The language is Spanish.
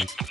Miami.